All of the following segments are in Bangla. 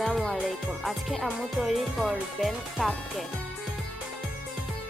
আসসালামু আলাইকুম। আজকে আম্মু তৈরি করবেন কাপ কেক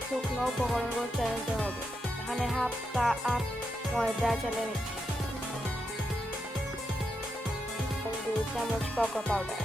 শুকনো উপকরণগুলো চেলে নিতে হবে। এখানে হাফ কাপ ময়দা চেলে নিচ্ছি। দুই চামচ কোকো পাউডার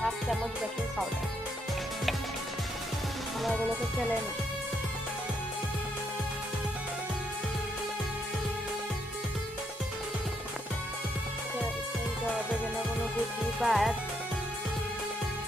হাফ চামচ বেকিং পাউডার আমরা এগুলোকে চেলে নিচ্ছি। গুটি বা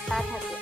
না থাকে।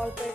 অল্প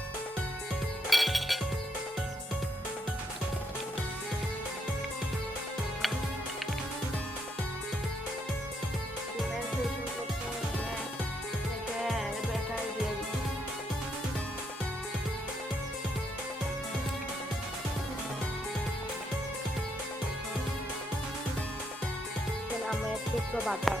আমরা এক টুকরো বাটার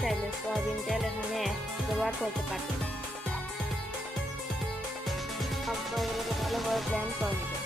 চাইলে সয়াবিন তেল এখানে ব্যবহার করতে পারবেন। এগুলোকে ভালোভাবে ব্লেন্ড করে নেবেন।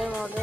এর মধ্যে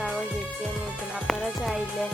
কাগজ বিছিয়ে নিয়েছেন। আপনারা চাইলে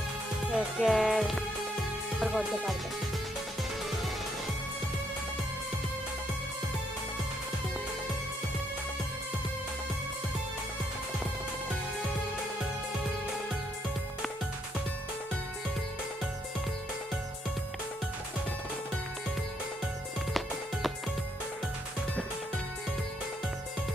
করতে পারবেন।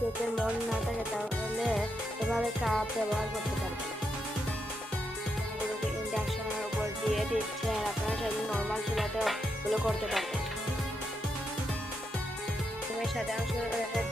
কেকের মন না থাকে তাহলে এভাবে কাপ ব্যবহার করতে পারবেন ইন্ডাকশনের উপর দিয়ে আপনারা নর্মাল চুলাতেও এগুলো করতে পারবেন। ডিমের সাদা অংশ রেখে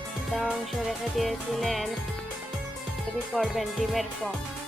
অংশ রেখে দিয়েছিলেন করবেন, ডিমের ফর্ম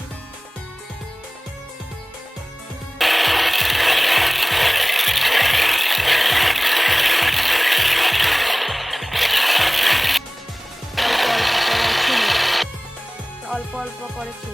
অল্প করেছি।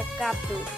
এক কাপ দুধ।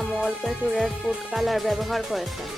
আমি অল্প একটু রেড ফুড কালার ব্যবহার করেছেন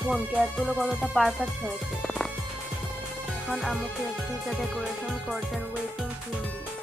এখন কেকগুলো কতটা পারফেক্ট হয়েছে। এখন আমি কেকটিকে ডেকোরেশন করছেন হুইপিং ক্রিম দিয়ে।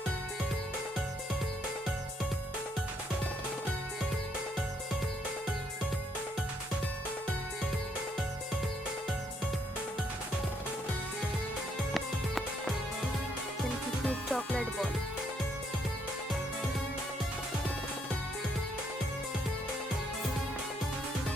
Chocolate ball.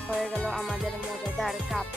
হয়ে গেল আমাদের মজাদার কাপ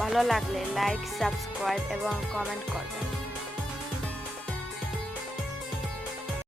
ভালো লাগলে লাইক সাবস্ক্রাইব এবং কমেন্ট করবেন।